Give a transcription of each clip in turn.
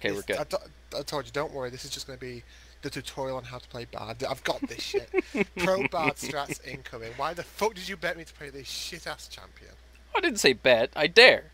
Okay, we're good. I, I, I told you, don't worry. This is just going to be the tutorial on how to play bard. I've got this shit. Pro bard strats incoming. Why the fuck did you bet me to play this shit ass champion? I didn't say bet. I dare.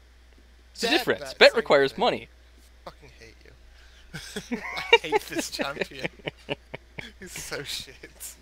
It's a difference. bet, Bet requires money. fucking hate you. I hate this champion. He's so shit.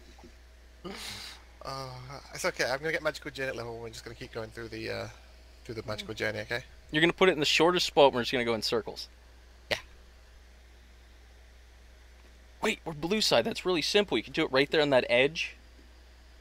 Uh, it's okay. I'm gonna get magical journey at level one. We're just gonna keep going through the uh, through the magical journey. Okay. You're gonna put it in the shortest spot. We're just gonna go in circles. Yeah. Wait, we're blue side. That's really simple. You can do it right there on that edge,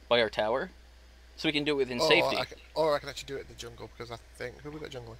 by our tower, so we can do it within Or safety. I can, or I can actually do it in the jungle because I think who we got jungle?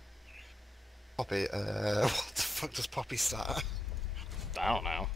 Poppy. Uh, what the fuck does Poppy start? I don't know.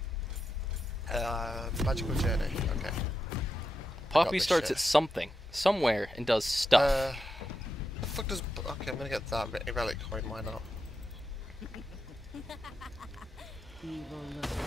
Uh, magical journey. Okay. Poppy starts shit. at something, somewhere, and does stuff. Uh, the fuck does? Okay, I'm gonna get that re- relic coin. Why not?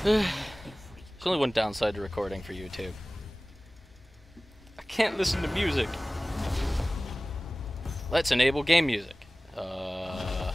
There's only one downside to recording for YouTube. I can't listen to music. Let's enable game music. Uh,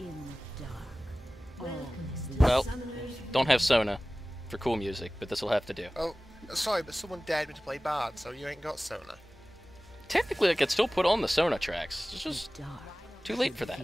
In the dark. Well, don't have Sona for cool music, but this will have to do. Oh, sorry, but someone dared me to play bard, so you ain't got Sona. Technically, I could still put on the Sona tracks. It's just too late for that.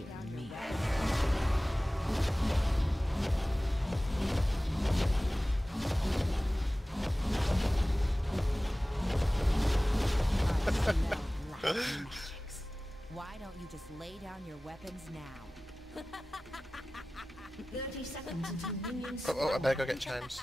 Why don't you just lay down your weapons now? 30 seconds until minions Oh, oh I better go get chimes.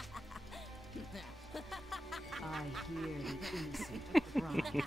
I hear the innocent cry.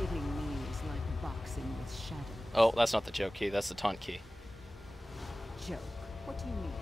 Hitting me is like boxing with shadow. Oh, that's not the joke key. That's the taunt key. Joke. What do you mean?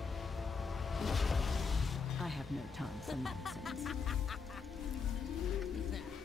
I have no time for nonsense.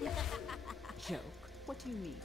Joke. What do you mean?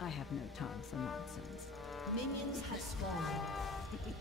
I have no time for nonsense. minions have spawned.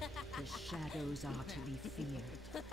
The shadows are to be feared.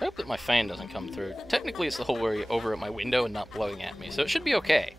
I hope that my fan doesn't come through. Technically, it's the whole worry over at my window and not blowing at me, so it should be okay.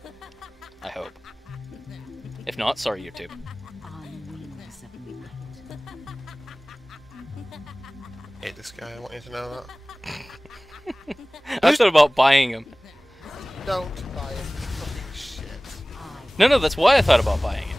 I hope. If not, sorry, YouTube. On wings of night. Hate this guy. I want you to know that. I thought about buying him. Don't buy him. Fucking shit. No, no, that's why I thought about buying him.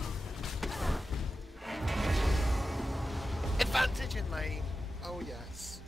Advantage in lane. Oh yes.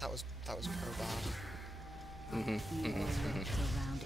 That was that was pro bad. Mm-hmm. Evil lurks around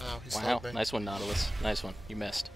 Wow, he Wow, nice one, Nautilus. Nice one. You missed.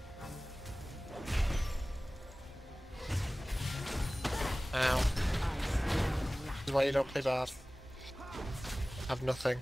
Why you don't play bad. Have nothing.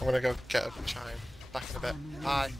I'm gonna go get a chime. Back in a bit. Bye.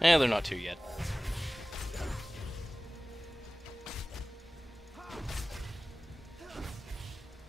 Eh, they're not two yet.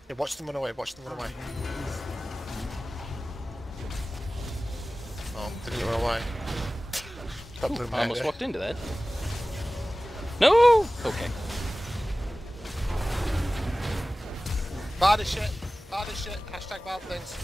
Yeah, watch them run away. Watch them run away. Oh, didn't run away. That blew I almost walked into that. No! Okay. Bad as shit. Bad as shit. Hashtag bad things.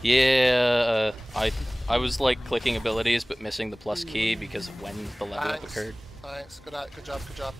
Yeah, uh, I I was like clicking abilities but missing the plus key because of when the level up occurred. Thanks. Good, good job. Good job.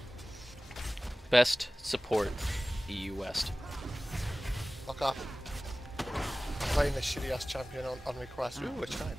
Best support EU West. Lock off. Playing this shitty ass champion on, on request. Ooh, a chime.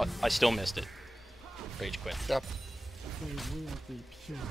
I, I still missed it. Rage quit. Yep. They will be purified.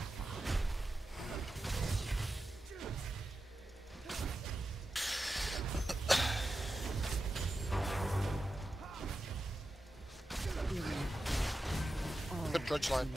Good dredge line.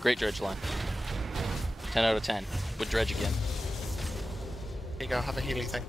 Great dredge line. 10 out of 10. Would dredge again. Here you go. Have a healing thing.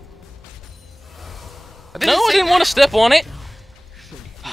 I No, I didn't want to step on it!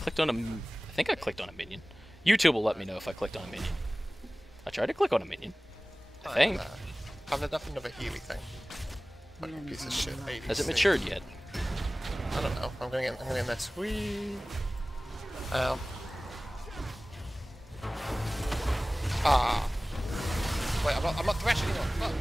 clicked on a. I think I clicked on a minion. YouTube will let me know if I clicked on a minion. I tried to click on a minion. I think. Uh, Have enough another healing thing. Fucking piece of shit. Has it matured yet? I don't know. I'm going in. I'm going in this. Whee. Ow. Ah. Wait, I'm not. I'm not thrashing anymore. Fuck.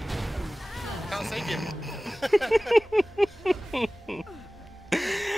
Can't save him.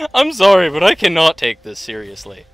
I'm sorry, but I cannot take this seriously.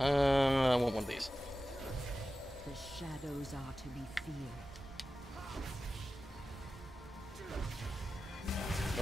Uh, I want one of these. The shadows are to be feared.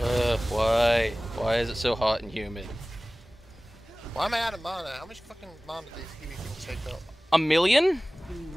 Uh, why? Why is it so hot and humid? Why am I out of mana? How much fucking mana do these healing things take up? A million?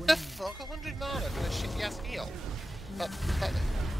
The fuck? A 100 mana for a shitty ass heal? But, but,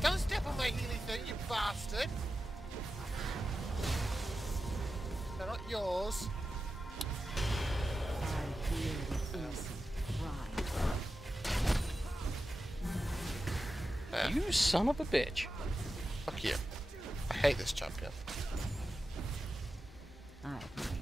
don't step on my healing thing, you bastard! They're not yours. I hear the innocent cry. Yeah, You son of a bitch. fuck you. I hate this champion. I bring swift.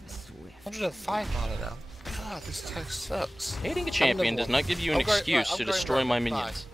105 mana now. God, this tech sucks. Hating a champion does not give you an I'm excuse right, to destroy my Roman, bye. minions.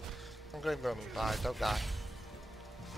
I'm going Roman, bye, don't die.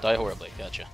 Die horribly, gotcha.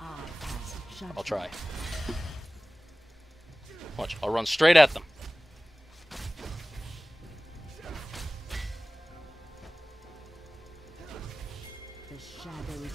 I pass judgment. I'll try. Watch, I'll run straight at them. The shadows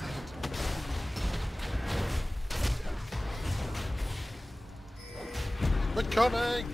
We're coming!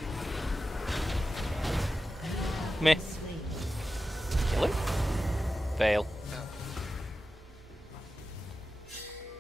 Meh. Kill him? Fail.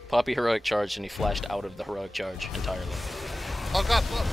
Poppy heroic charged and he flashed out of the heroic charge entirely. Oh god, look!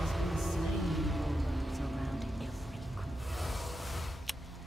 Has been slain always around every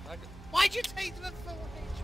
corner. Why'd you take the full HP?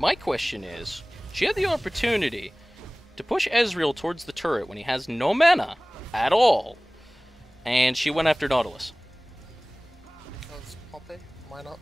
My question is, she had the opportunity to push Ezreal towards the turret when he has no mana at all, and she went after Nautilus. Because Poppy? Why not?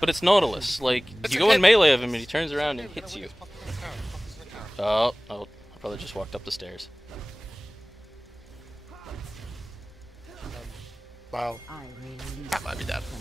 But it's Nautilus. Like, It's you go in melee of him and he turns around and hits you. it's Poppy's an account, Poppy's an account. Oh, oh, I probably just walked up the stairs. Um, well, I that might be dead. from.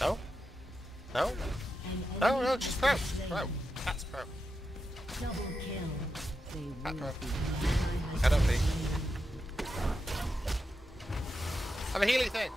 No? No? No, no, just pro. Pro. That's pro. Double kill. They That will pro. I don't think. I'm a healing thing!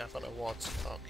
Yeah, I thought it was. Fuck.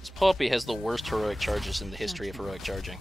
This Poppy has the worst heroic charges in the history of heroic charging.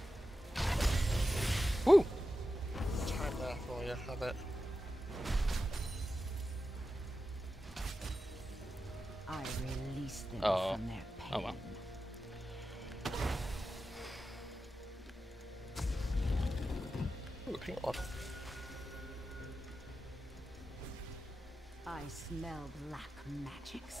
Smell black magics.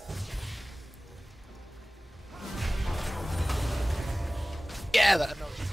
Yeah, that annoys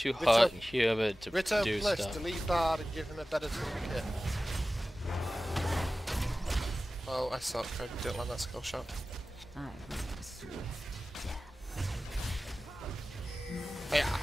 too hot and humid to Rito do Bliss, stuff. delete Bard and give him a better toolkit. Oh, I suck. I didn't like that skill shot. I yeah.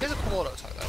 Here's a cool auto attack though.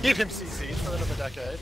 Give him CC for another decade.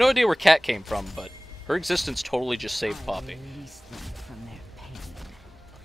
No idea where Cat came from, but her existence totally just saved Poppy. release them from their pain.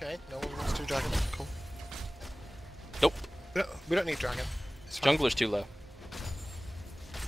Okay, no one wants to dragon. Cool. We don't, we don't need dragon. It's fine. Jungler's too low.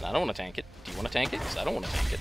I don't want to tank it. Do you want to tank it? 'Cause I don't want to tank it.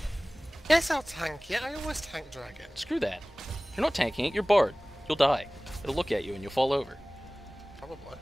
Yes, I'll tank it. I always tank dragon. Screw that. You're not tanking it. You're Bard. You'll die. It'll look at you and you'll fall over. Probably.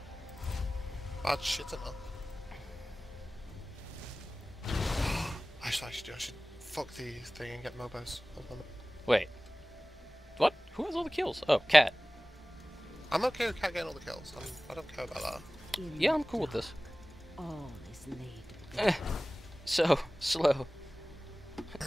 Bad shit enough. I should, I should, I should fuck the thing and get Mobos. Wait. What? Who has all the kills? Oh, Cat. I'm okay with Cat getting all the kills. I'm, I don't care about that. In Yeah, I'm cool with this. All is laid Eh, so slow.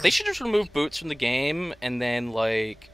They should just remove boots from the game and then like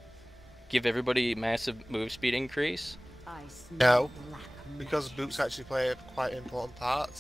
give everybody massive move speed increase. No, Because boots actually play a quite important part.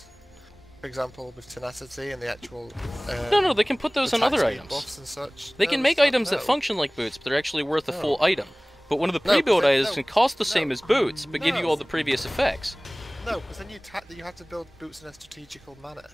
For example, with tenacity and the actual. Uh, No, no, they can put those on other items. Buffs and such. They No, can make items that function like boots, but they're actually worth a No. full item. But one of the pre-build they- items no, can cost the same as boots, but give you all the previous effects. No, because then you you have to build boots in a strategical manner.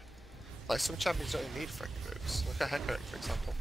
Like some champions don't even need freaking boots. Look at Hecarim, for example.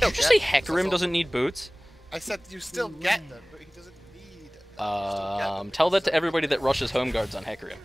Did you just say Hecarim doesn't need boots? I said you still get them, but he doesn't need. Them. You still get Um, tell that to everybody that rushes home guards on Hecarim.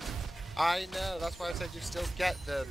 I know. That's why I said you still get them.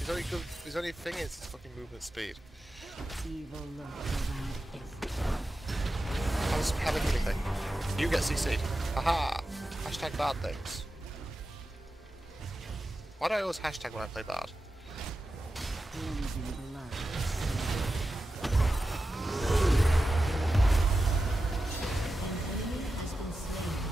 His only good, his only thing is his fucking movement speed. evil lurks around Have a, have a healing thing. You get CC'd. Aha! Hashtag bad things. Why do I always hashtag when I play bad?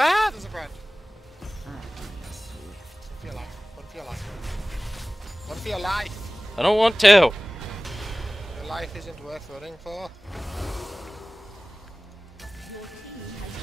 Ah! There's a friend! I. One for your life. One for your life. One for your life! I don't want to. Your life isn't worth running for.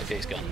Okay, he's gone.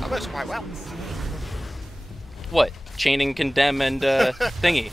That works quite well. What? Chaining, condemn, and uh, thingy.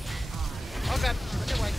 Okay, anyway.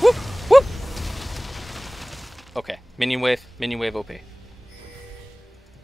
Whoop. Okay, minion wave, minion wave OP.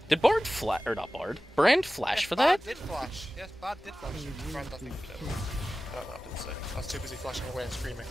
Did Bard flash or not Bard? Brand flash Yes, for Bard that? did flash. Yes, Bard did flash. Brand, I think, did. I don't know, I didn't say. I was too busy flashing away and screaming.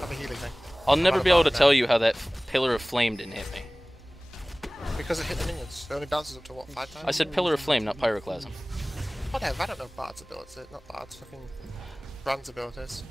Have a healing thing. I'll never Not be able to about tell that. you how that pillar of flame didn't hit me. Because it hit the minions. It only bounces up to what, five times? I said pillar of flame, not pyroclasm. Oh, Whatever, I don't know Bard's ability. Not Bard's, fucking Brand's abilities.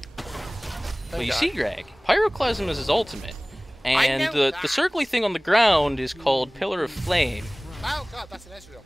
Well, you go. see, Greg, pyroclasm is his ultimate, I and the the circly thing on the ground is called pillar of flame. Oh god, that's an Ezreal.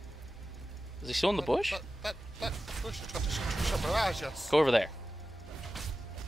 Is he still in the bush? That, that, that bush to shut, shut barrage. Go over there.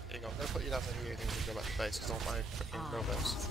There you go. I'm gonna put you down on healing things and go back to base because all my freaking robots.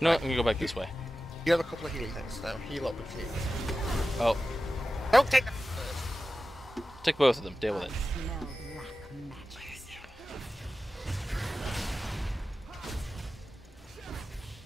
No, I'm gonna go back this way. You have a couple of healing things now. Heal up with you. Oh, Don't take them! take both of them. Deal with it.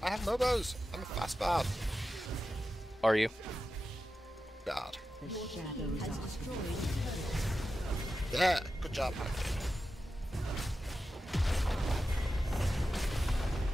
I have Mobos! I'm a fast bard. Are you? Bard. The shadows are Yeah, good job,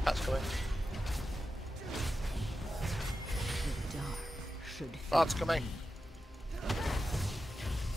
That's coming. the dark. Should Bard's coming. me.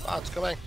Bard's coming.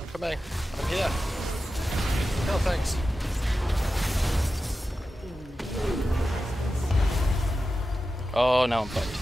I'm coming. I'm here. No thanks. Oh, now I'm fucked.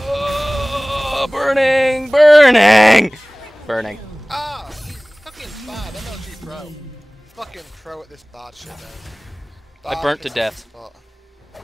Oh, burning, burning, burning. Ah! He's fucking bad. MLG pro. Fucking pro at this bad shit, man. I burnt to death.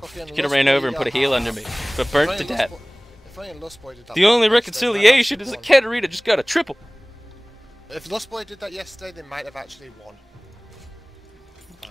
Fucking Could have ran over and put a heal under me, but burnt to death. Boy- If only Lustboy did that The only back yesterday, they might reconciliation is that. Katarina just got a triple. If Lustboy did that yesterday, they might have actually won.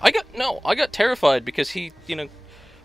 I got no, I got terrified because he, you know,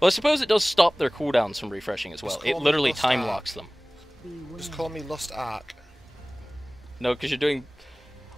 well, I suppose it does stop their cooldowns from refreshing as well. It literally time Ark. locks them. Just call me Lost Ark. No, because you're doing.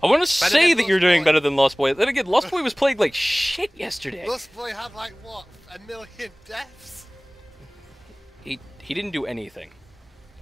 I want to say that you're doing Boy. better than Lustboy. Then again, Lustboy was playing like shit yesterday. Lustboy had like what? A million deaths? He he didn't do anything.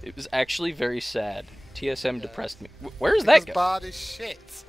It was actually very sad. TSM depressed me. Wh- Where is that Because going? Bard is shit.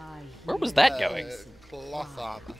Where was that Uh, going? Cloth armor.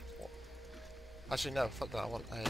Actually, no, fuck that. I want a.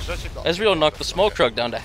She's actually Ezreal knocked the smoke truck down to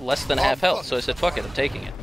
less than Oh, half health, so I said, fuck it, I'm taking it.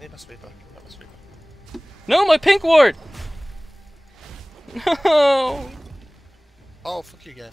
Need my sweeper. Not my sweeper. No, my pink ward! No! Oh, fuck you, game.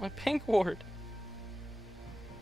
My pink ward.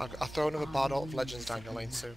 I'll, I'll throw another Bard Art of Legends down your lane soon.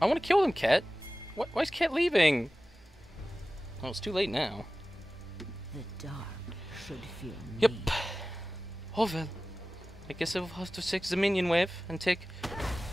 I want to kill them, Cat. Why, why is Cat leaving? Oh, it's too late now. The dark should me. Yep. Oh well. I guess I will have to take the minion wave and take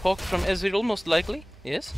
Hawk from Ezreal most likely. Yes?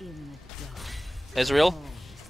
In the dark. Ezreal,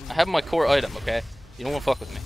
I have my core item, okay? You don't want to fuck with me.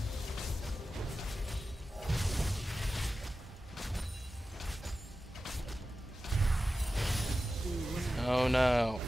Oh no.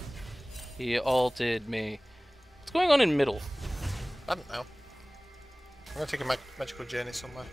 He ulted me. What's going on in middle? I don't know. I'm gonna take a mag magical journey somewhere.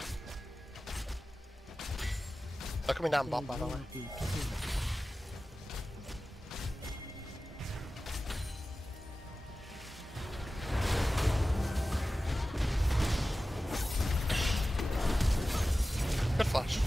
They're coming down bot, by the way. Good flash.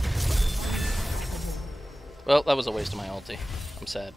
Well, that was a waste of my ulti. I'm sad.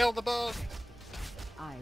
Kill the bug! I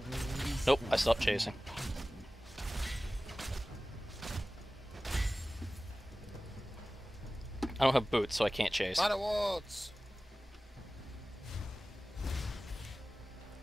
Nope, I stopped chasing. I don't have boots, so I can't chase. Man awards!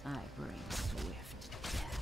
I bring swift death.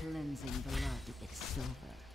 Cleansing blood with silver.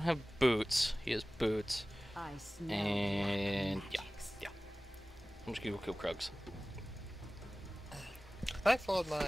Don't have boots. He has boots. I smell And yeah, yeah. I'm just gonna go kill Krugs. I followed my...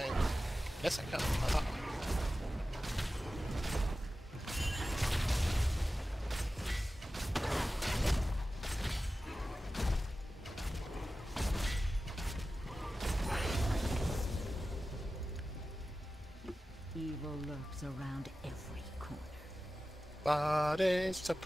Yes, I can. Uh-huh.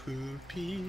Poopy.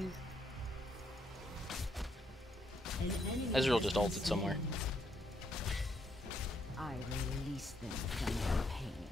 Ezreal just ulted somewhere. I release them from their pain.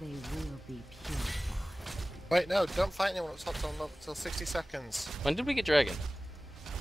They will be purified. Wait, no, don't fight anyone up top till, till 60 seconds. When did we get Dragon?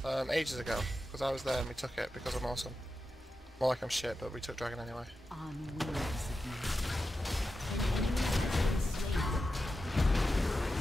Um, ages ago. Because I was there and we took it because I'm awesome. More like I'm shit, but we took Dragon anyway. On wings of magic.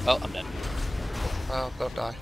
Oh, I'm dead. Oh, don't die.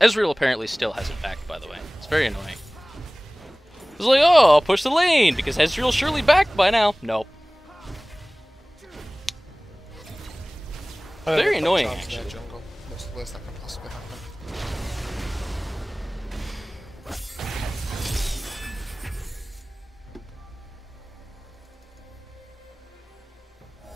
Ezreal apparently still hasn't backed, by the way. It's very annoying. It's like, oh, I'll push the lane because Ezreal's surely backed by now. Nope. Very annoying, chance in their actually. Jungle. That's the worst that can possibly happen.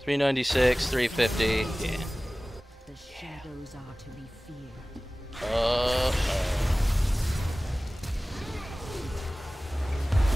Three ninety six, three fifty. Yeah. The shadows are to be feared. Uh.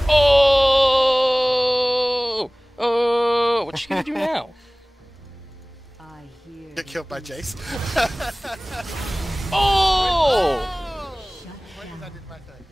Oh. Oh. What gonna do now? I hear. Get killed by beast. Jace. Oh. Shut When did I down. did my thing?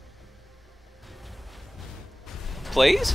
Plays?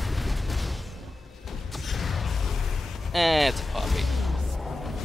Eh, it's a Poppy.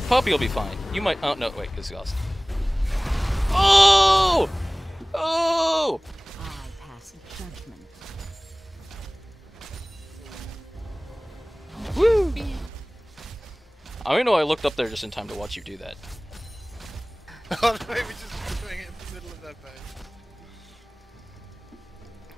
Poppy will be fine. You might. Oh no, wait, it's lost. Oh! Oh! I pass judgment. Woo! I don't know I looked up there just in time to watch you do that. Oh, just doing it in the middle of that.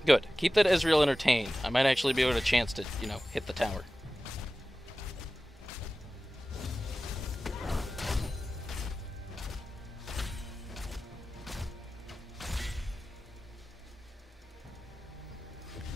Good. Keep that Ezreal entertained. I might actually be able to chance to, you know, hit the tower.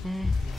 Mm-hmm.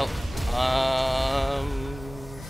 Oh, um,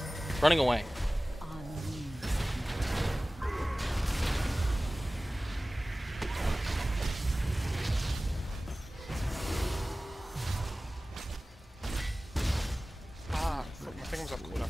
running away. Ah, my thing was off cooldown now.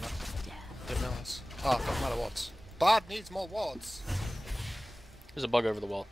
Didn't realise. Ah, oh, fuck, matter wards. Bard needs more wards. There's a bug over the wall.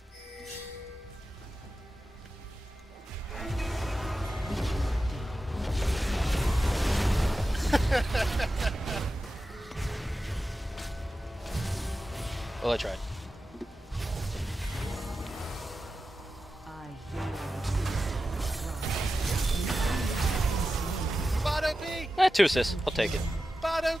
Two assists. I'll take it. Bard OP!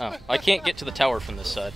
Oh, I can't get to the tower from this side.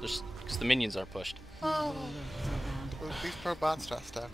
Just because the minions aren't pushed. Oh. These pro down.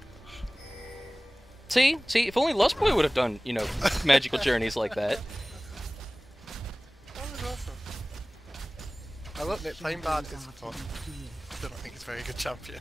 See, see, if only Lustboy would have done, you know, magical journeys like that. That was awesome. I love it. Playing Bard is fun. fear. I don't think he's a very good champion.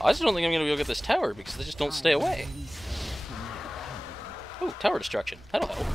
I just don't think I'm gonna be able to get this tower because they just don't stay away. Ooh, tower destruction. That'll help.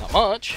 Not much.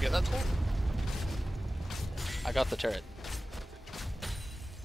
Get that too? I got the turret.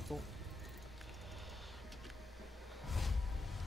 Cool.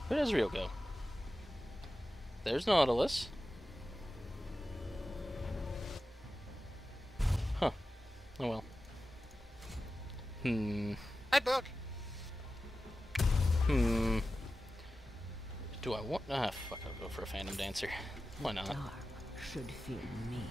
Where does Rio go? There's Nautilus. Huh. Oh well. Hmm. Hey, Bug! Hmm. Do I want? Ah, fuck! I'll go for a Phantom Dancer. Why not? Dark should fear me.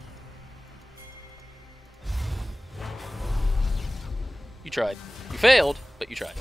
You tried. You failed, but you tried.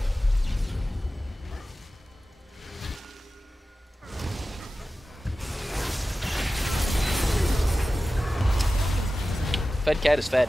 Fed cat is fed.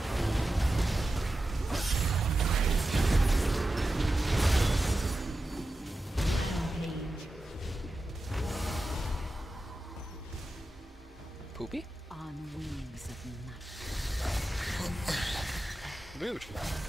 Poopy? On wings of night.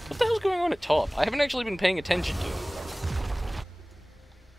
What the hell's going on at top? I haven't actually been paying attention to it.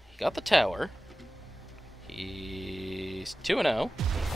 He got the tower. He's 2 0.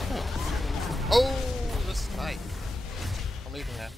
Oh, oh. Leaving now.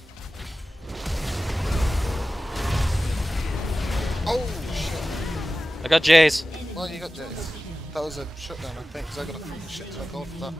Oh, shit. I got Jace. Well, you got Jace. That was a shutdown, I think, because I got a fucking shit ton of gold for that.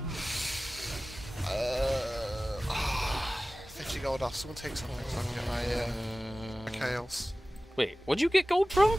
Uh, ah, 50 gold off. Someone take something so I can get my, uh, my Chaos. Wait, what'd you get gold from?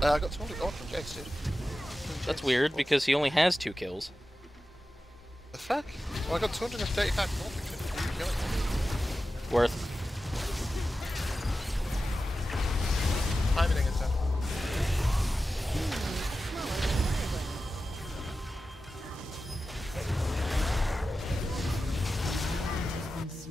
Uh, I got 200 gold from Jace, dude. From That's Jace. weird because he only has two kills. The fuck? Well, I got 235 gold Worth. Timing against him.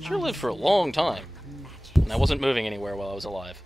Sure lived for a long time. And I wasn't moving anywhere while I was alive.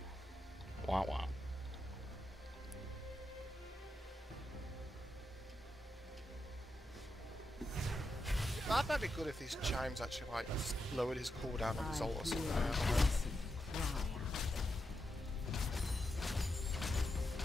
Might be good if these chimes actually like lowered his cooldown on his ult or I something. hear a person cry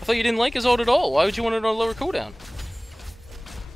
I thought you didn't like his ult at all. Why would you want it on a lower cooldown?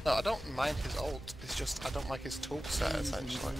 No, I don't mind his ult. It's just I don't like his tool set essentially.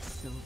Silver.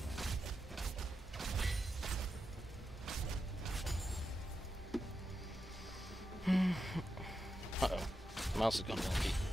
Uh-oh. Mouse has gone wonky.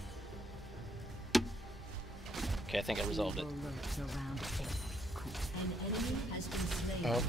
Okay, I think I resolved it. Evil lurks around every corner. An enemy has been slain. Oh,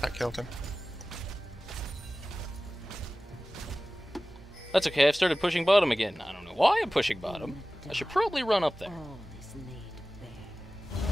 that killed him. That's okay, I've started pushing bottom again. I don't know why I'm pushing bottom. I should probably run up there. All is laid bare.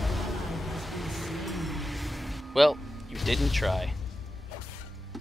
Well, you didn't try. The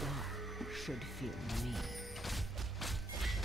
dark should fear me.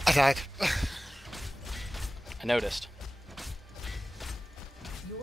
I died. I noticed.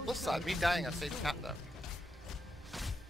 Plus side, me dying, I saved cat though.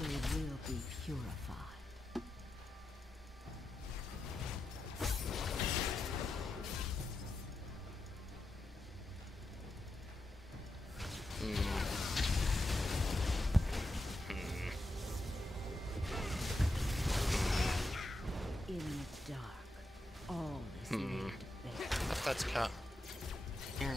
They will be purified.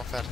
Fed.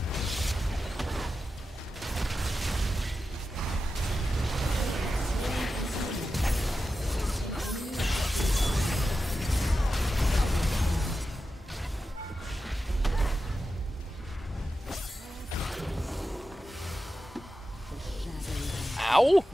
The shadows Ow!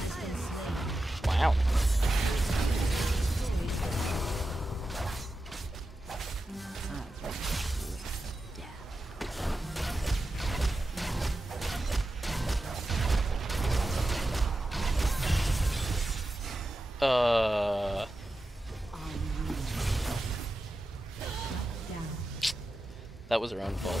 Was her own fault.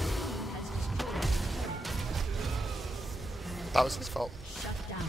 That was his fault. Shut down.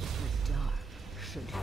The dark should heal.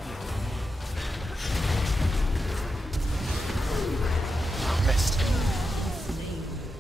Missed.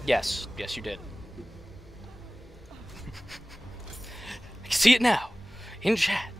Yes, yes, you did. I can see it now, in chat,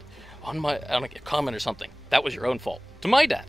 on my on a comment or something. That was your own fault. To my dad.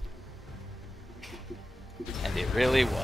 And it really was.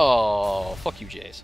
Oh, fuck you, Jace.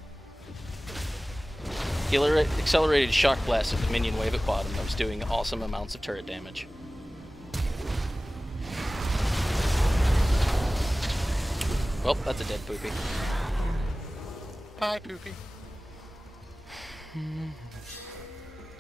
Healer accelerated shock blast at the minion wave at bottom that was doing awesome amounts of turret damage. Well, that's a dead poopy. Hi, Poopy.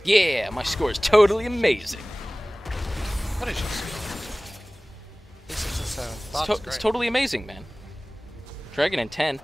Yeah, my score is totally amazing. What is your score? Six and seven. It's, to- great. it's totally amazing, man. Dragon in 10.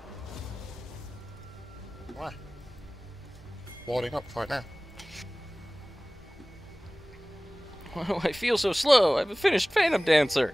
Warding up right now. Why do I feel so slow? I haven't finished Phantom Dancer.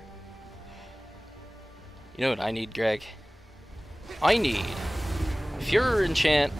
You know what I need, Greg? I need Furor Enchant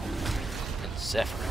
and Zephyr.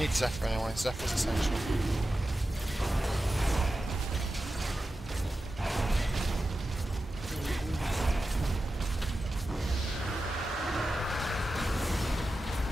Need Zephyr anyway. Zephyr's essential.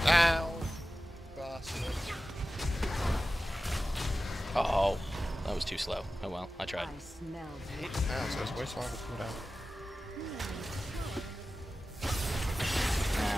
Ow! Oh, that was too slow. Oh well, I tried. Eight pounds, so way too to cool down.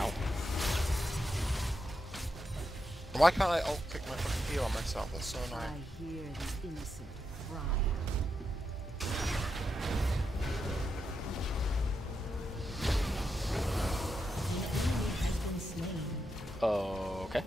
Ow. Why can't I alt click my fucking heal on myself? That's so I annoying. hear the innocent cry. Has been slain. Okay.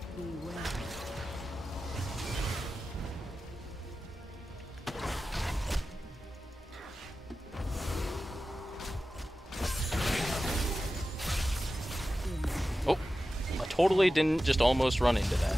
Totally didn't just almost run into that.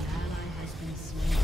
An ally has been slain.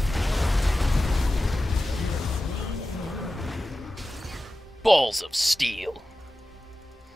Balls of steel.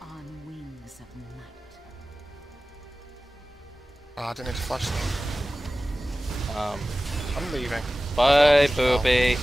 On wings of night. Ah, I didn't need to flash them. Um, I'm leaving. bye, Poopy.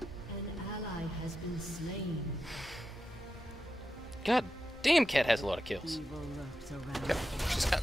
An ally has been slain. God damn, Cat has a lot of kills. Evil lurks around. Yep, she's cat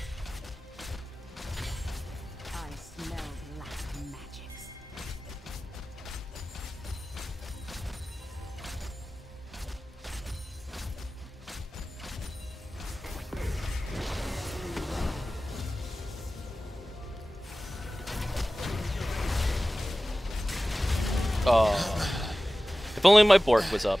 If only my Bork was up.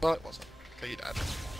Well, it wasn't. Okay, you died.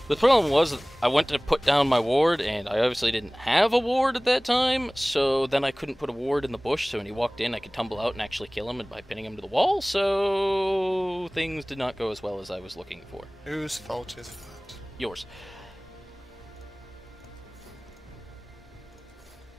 The problem was I went to put down my ward, and I obviously didn't have a ward at that time, so then I couldn't put a ward in the bush, so when he walked in, I could tumble out and actually kill him by pinning him to the wall, so things did not go as well as I was looking for. Whose fault is that? Yours.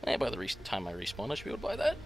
Eh, by the time I respawn, I should be able to buy that.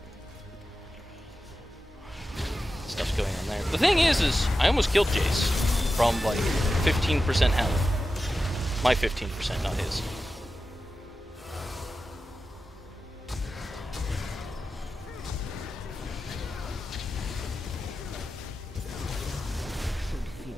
The thing is, is I almost killed Jace from like 15% health. My 15%, not his.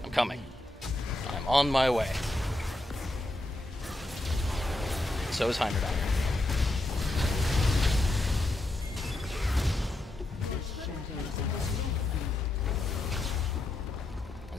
I'm coming. I'm on my way. So is Heimerdinger.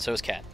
So is Cat.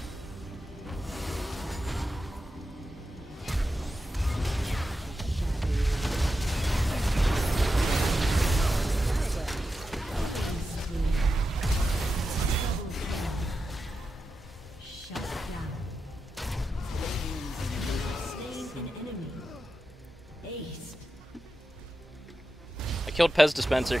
Killed Pez Dispenser.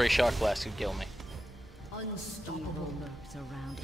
Stray shock blast could kill me. Unstoppable. Evil lurks around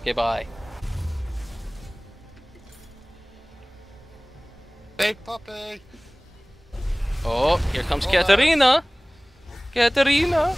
Okay, bye. Big puppy! Oh, here comes Oh, Katarina! Katarina!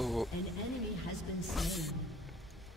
Oh, An enemy has been slain.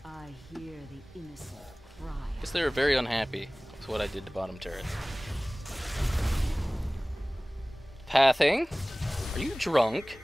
I hear the innocent cry. guess they were very unhappy with what I did to bottom turret. Pathing? Are you drunk?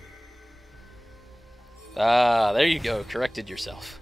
Ah, there you go. Corrected yourself.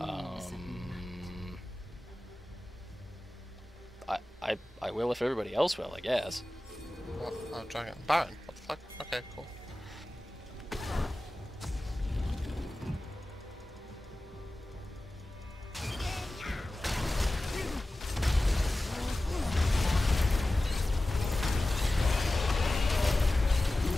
Um, I, I, I will if everybody else will, I guess. What? Oh, dragon. Baron? What the fuck? Okay, cool.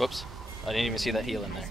Whoops. I didn't even see that heal in there.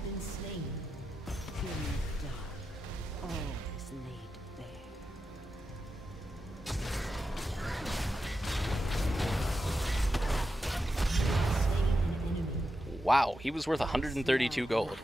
Wow, he was worth 132 gold.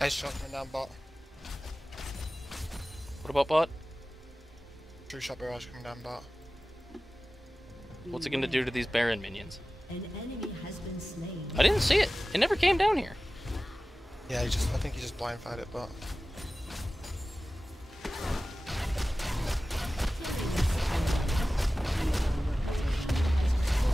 Ace shot coming down bot. What about bot? True shot barrage coming down bot. What's it gonna do to these Baron minions? An enemy has been slain. I didn't see it. It never came down here. Yeah, he just. I think he just blind fired it, but.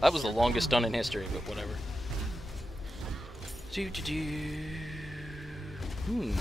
That was the longest done in history, but whatever. Do do do. Hmm.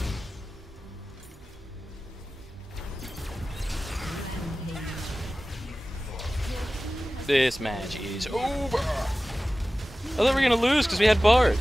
This match is over. I thought we were gonna lose because we had Bard.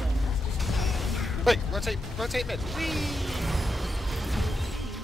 Wait, rotate, rotate mid. Whee!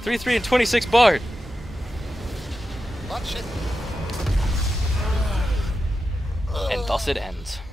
3 3 and 26 Bard. What shit? Thus it ends.